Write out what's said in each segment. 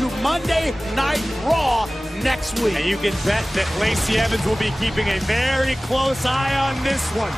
to Monday Night Raw next week. And you can bet that Lacey Evans will be keeping a very close eye on this one.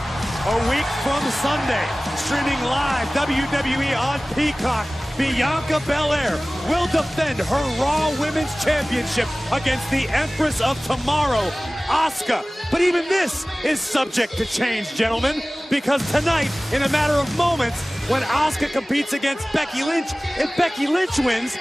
A week from Sunday, streaming live WWE on Peacock, Bianca Belair will defend her Raw Women's Championship against the Empress of Tomorrow, Asuka. But even this is subject to change, gentlemen, because tonight, in a matter of moments, when Asuka competes against Becky Lynch, if Becky Lynch wins,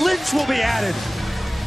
Lynch will be added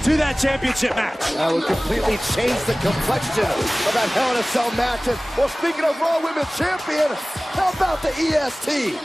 to that championship match. That would completely change the complexion of that Hell in a Cell match. And, well, speaking of Raw Women's Champion, how about the EST?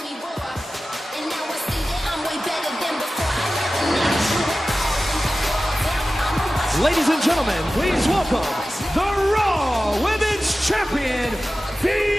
Ladies and gentlemen, please welcome the Raw Women's Champion, Bianca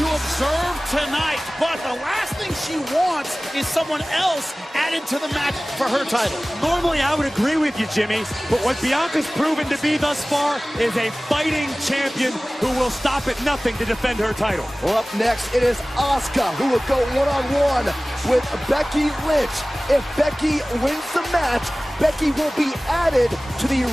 to observe tonight, but the last thing she wants is someone else added to the match for her title. Normally, I would agree with you, Jimmy, but what Bianca's proven to be thus far is a fighting champion who will stop at nothing to defend her title. Well, up next, it is Asuka who will go one-on-one with Becky Lynch. If Becky wins the match, Becky will be added to the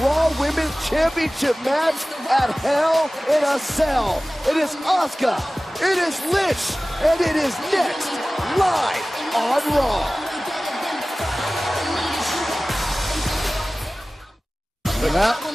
Raw Women's Championship match at Hell in a Cell. It is Asuka, it is Lynch, and it is next live on Raw.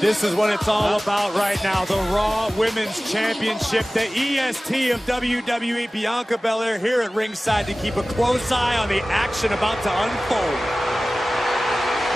This is what it's all about right now. The Raw Women's Championship, the EST of WWE, Bianca Belair here at ringside to keep a close eye on the action about to unfold.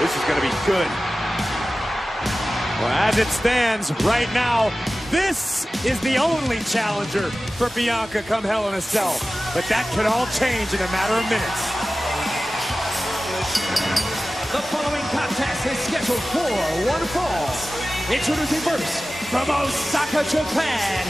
This is going to be good. Well, as it stands right now, this is the only challenger for Bianca come Hell in a Cell. But that could all change in a matter of minutes. The following contest is scheduled for one fall. Introducing first, from Osaka, Japan,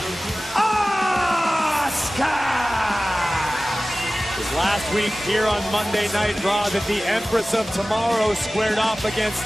Asuka! was last week here on Monday Night Raw that the Empress of Tomorrow squared off against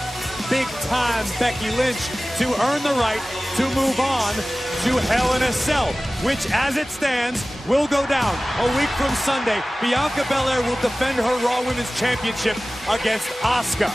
big-time Becky Lynch to earn the right to move on to Hell in a Cell, which, as it stands, will go down a week from Sunday. Bianca Belair will defend her Raw Women's Championship against Asuka.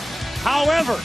However,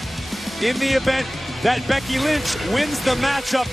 in the event that Becky Lynch wins the matchup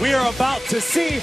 we are about to see,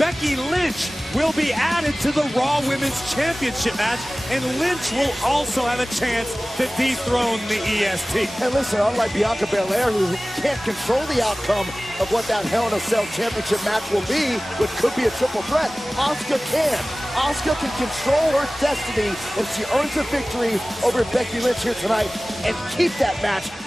Becky Lynch will be added to the Raw Women's Championship match, and Lynch will also have a chance to dethrone the EST. And listen, unlike Bianca Belair, who can't control the outcome of what that Hell in a Cell championship match will be, which could be a triple threat, Asuka can. Asuka can control her destiny if she earns a victory over Becky Lynch here tonight and keep that match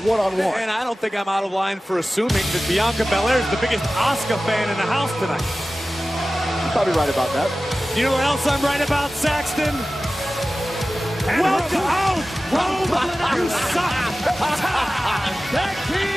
one-on-one. And I don't think I'm out of line for assuming that Bianca Belair is the biggest Asuka fan in the house tonight. Probably right about that. You know what else I'm right about, Saxton? Welcome out, Rome, you suck. Becky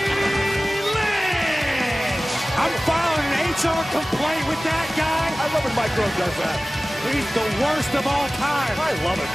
Lynch! I'm filing an HR complaint with that guy. I love when Mike Rome does that. He's the worst of all time. I love it.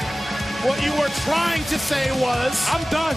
What you were trying to say was I'm done.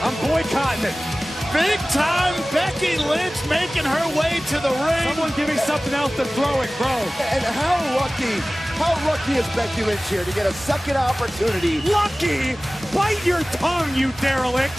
I'm boycotting it. Big time Becky Lynch making her way to the ring. Someone give me something else to throw it, bro. And how lucky, how lucky is Becky Lynch here to get a second opportunity? Lucky! Bite your tongue, you derelict!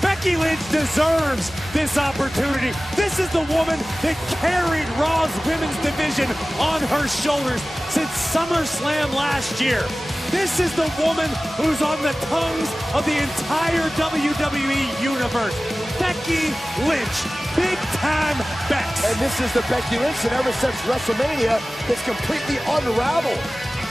Becky Lynch deserves this opportunity. This is the woman that carried Raw's women's division on her shoulders since SummerSlam last year. This is the woman who's on the tongues of the entire WWE universe. Becky Lynch, big time Bex. And this is the Becky Lynch that ever since WrestleMania has completely unraveled.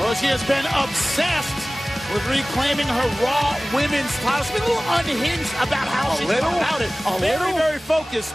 Well, she has been obsessed with reclaiming her Raw Women's title. She's been a little unhinged about how A she's little? about it. A very, little? very focused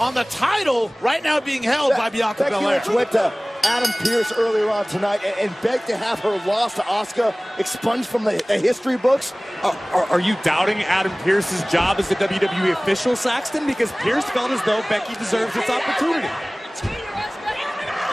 on the title right now being held by Bianca Becky Belair. Lynch went to Adam Pearce earlier on tonight and, and begged to have her loss to Asuka expunged from the, the history books. Uh, are, are you doubting Adam Pearce's job as the WWE official, Saxton? Because Pearce felt as though Becky deserves this opportunity.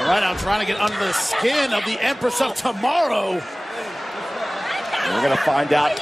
Right now, trying to get under the skin of the Empress of Tomorrow. And we're going to find out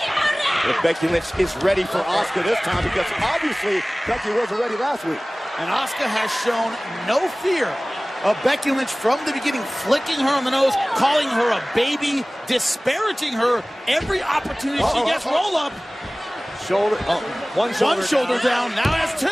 if Becky Lynch is ready for Asuka this time because obviously Becky wasn't ready last week. And Asuka has shown no fear of Becky Lynch from the beginning, flicking her on the nose, calling her a baby, disparaging her every opportunity she gets. Roll up. Shoulder. Oh, One shoulder, One shoulder down. Now has two.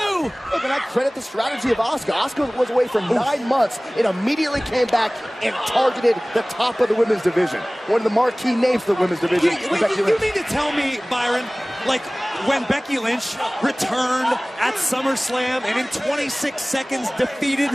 Look, and I credit the strategy of Asuka. Asuka was away for nine months and immediately came back and targeted the top of the women's division. One of the marquee names for the women's division. You, Becky you mean to tell me, Byron, like when Becky Lynch returned at SummerSlam and in 26 seconds defeated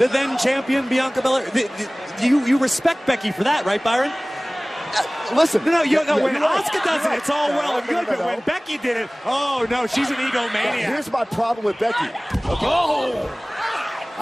the then champion Bianca Belair? the- the- You you respect Becky for that, right, Byron? Uh, listen. No, no, you, no when right. Asuka does it, it's all right. well and No, no, good, no, but when Becky did it, oh no, she's an egomaniac. Here's my problem with Becky. Oh.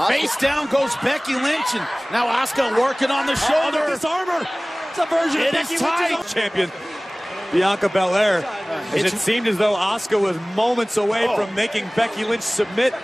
Face down goes Becky Lynch, and now Asuka working on the Oh, shoulder. the disarmer. It's a version It of is Becky tight. Lynch's champion. Bianca Belair. As it seemed as though Asuka was moments away Oh. from making Becky Lynch submit.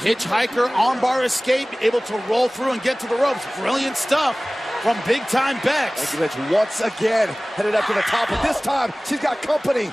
Hitchhiker armbar escape, able to roll through and get to the ropes. Brilliant stuff from Big Time Bex. Becky Lynch once again headed up to the top, but this time she's got company.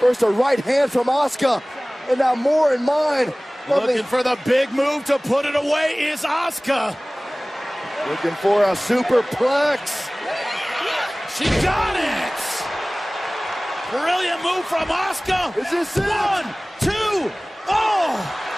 First a right hand from Asuka, and now more in mind. Lovely- Looking for the big move to put it away is Asuka. Looking for a superplex. She got it. Brilliant move from Asuka. Is this it? One, two, oh!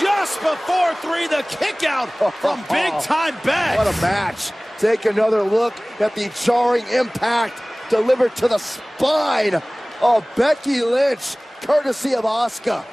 Just before three, the kick out from Big Time Bex. What a match. Take another look at the jarring impact delivered to the spine of Becky Lynch, courtesy of Asuka.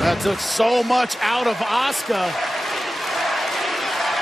That took so much out of Asuka.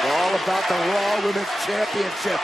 All about the Raw Women's Championship.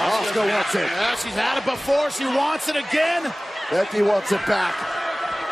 Asuka wants it. Yeah, she's had it before. She wants it again. Becky wants it back.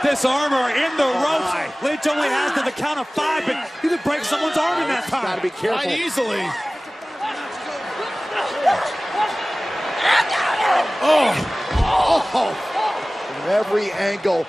Disarmer in the oh, my. ropes. Lynch only has to the count of five, but you could break someone's arm in that time. Gotta be careful. Quite easily. Oh. Oh. From every angle,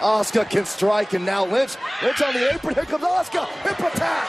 Asuka can strike, and now Lynch. Lynch on the apron. Here comes Asuka. Hip attack.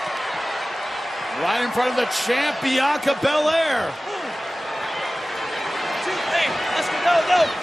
Right in front of the champ, Bianca Belair.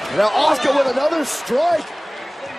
And now Asuka with another strike.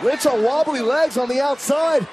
Lynch on wobbly legs on the outside.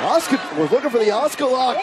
Asuka was looking for the Asuka lock.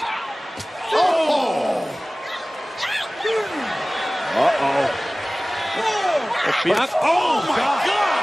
Oh! Uh-oh. Bianca, oh my God! God!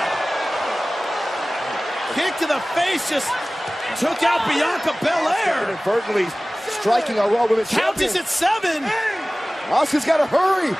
Kick to the face just took out Bianca Belair. Inadvertently striking our Raw Women's Count Champion. is at seven. Asuka's got to hurry.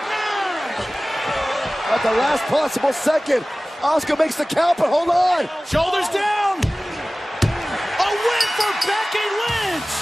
At the last possible second, Asuka makes the count, but hold on. Shoulders down. A win for Becky Lynch.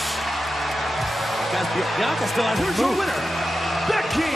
Guys, Bianca still has Here's your winner, Becky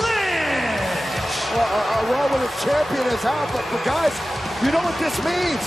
Lynch. Uh, our our Raw Women's Champion is out, but, but guys, you know what this means?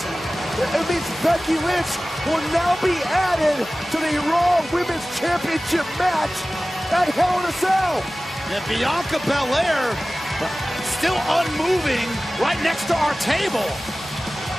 It, it means Becky Lynch will now be added to the Raw Women's Championship match at Hell in a Cell. And Bianca Belair still unmoving right next to our table.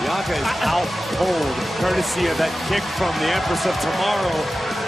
Bianca is out cold, courtesy of that kick from the Empress of Tomorrow.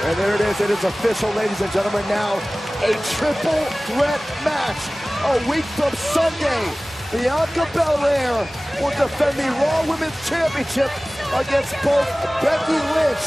And there it is. It is official, ladies and gentlemen. Now a triple threat match. A week from Sunday, Bianca Belair will defend the Raw Women's Championship against both Becky Lynch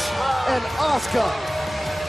and Asuka.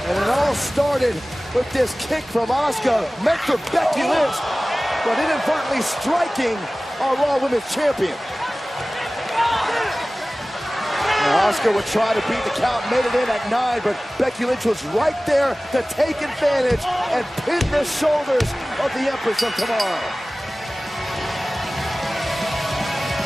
And it all started with this kick from Asuka, meant for Becky Lynch, but inadvertently striking our Raw Women's Champion. Asuka would try to beat the count, made it in at nine, but Becky Lynch was right there to take advantage and pin the shoulders of the Empress of Tomorrow.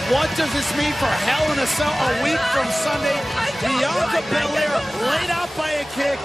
What does this mean for Hell in a Cell a week from Sunday? Bianca Belair laid out by a kick.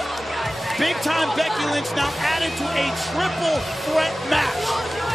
Big time Becky Lynch now added to a triple threat match.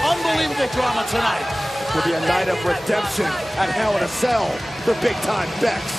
Unbelievable drama tonight. It Will be a night of redemption at Hell in a Cell for Big Time Bex.